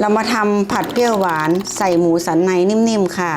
เรามาทำผัดเปรี้ยวหวานใส่หมูสันในนิ่มๆค่ะ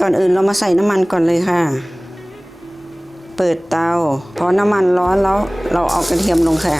ก่อนอื่นเรามาใส่น้ำมันก่อนเลยค่ะ เปิดเตา พอน้ำมันร้อนแล้วเราเอากระเทียมลงค่ะ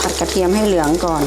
ผัดกระเทียมให้เหลืองก่อน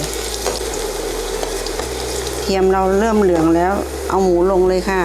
เทียมเราเริ่มเหลืองแล้ว เอาหมูลงเลยค่ะ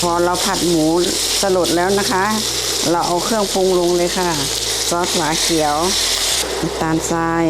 พอเราผัดหมูสลดแล้วนะคะ เราเอาเครื่องปรุงลงเลยค่ะ ซอสหวาเขียวน้ำตาลทราย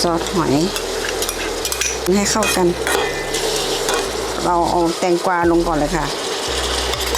ซอสหอย ให้เข้ากัน เราเอาแตงกวาลงก่อนเลยค่ะ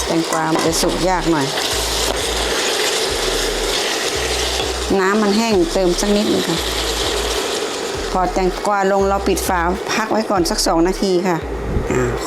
แตงกวามันจะสุกยากหน่อย น้ำมันแห้งเติมสักนิดนึงค่ะ พอแตงกวาลงเราปิดฝาพักไว้ก่อนสักสองนาทีค่ะ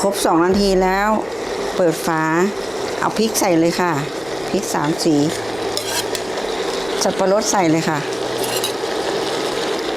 ครบสองนาทีแล้ว เปิดฝา เอาพริกใส่เลยค่ะ พริกสามสี สับปะรดใส่เลยค่ะ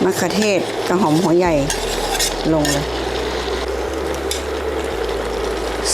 มะเขือเทศกระหอมหัวใหญ่ลงเลย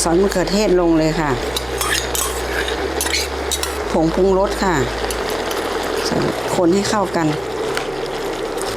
ซอสมะเขือเทศลงเลยค่ะ ผงปรุงรสค่ะ คนให้เข้ากัน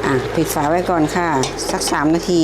อะปิดฝาไว้ก่อนค่ะ สักสามนาที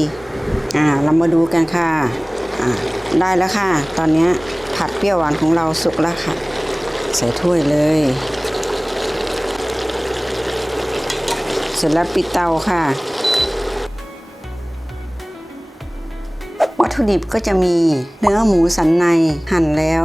อ่า เรามาดูกันค่ะ อ่า ได้แล้วค่ะ ตอนนี้ผัดเปรี้ยวหวานของเราสุกแล้วค่ะ ใส่ถ้วยเลย เสร็จแล้วปิดเตาค่ะ วัตถุดิบก็จะมีเนื้อหมูสันในหั่นแล้ว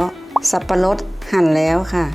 สับปะรดหั่นแล้วค่ะ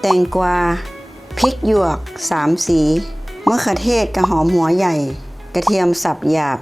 แตงกวาพริกหยวกสามสีมะเขือเทศกระหอมหัวใหญ่ กระเทียมสับหยาบ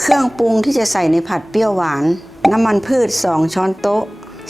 เครื่องปรุงที่จะใส่ในผัดเปรี้ยวหวาน น้ำมันพืช 2 ช้อนโต๊ะ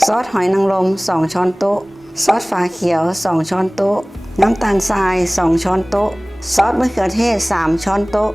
ซอสหอยนางรม 2 ช้อนโต๊ะ ซอสฝาเขียว 2 ช้อนโต๊ะ น้ำตาลทราย 2 ช้อนโต๊ะ ซอสมะเขือเทศ 3 ช้อนโต๊ะ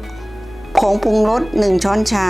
ผงปรุงรส 1 ช้อนชา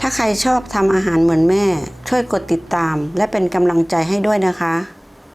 ถ้าใครชอบทำอาหารเหมือนแม่ ช่วยกดติดตาม และเป็นกำลังใจให้ด้วยนะคะ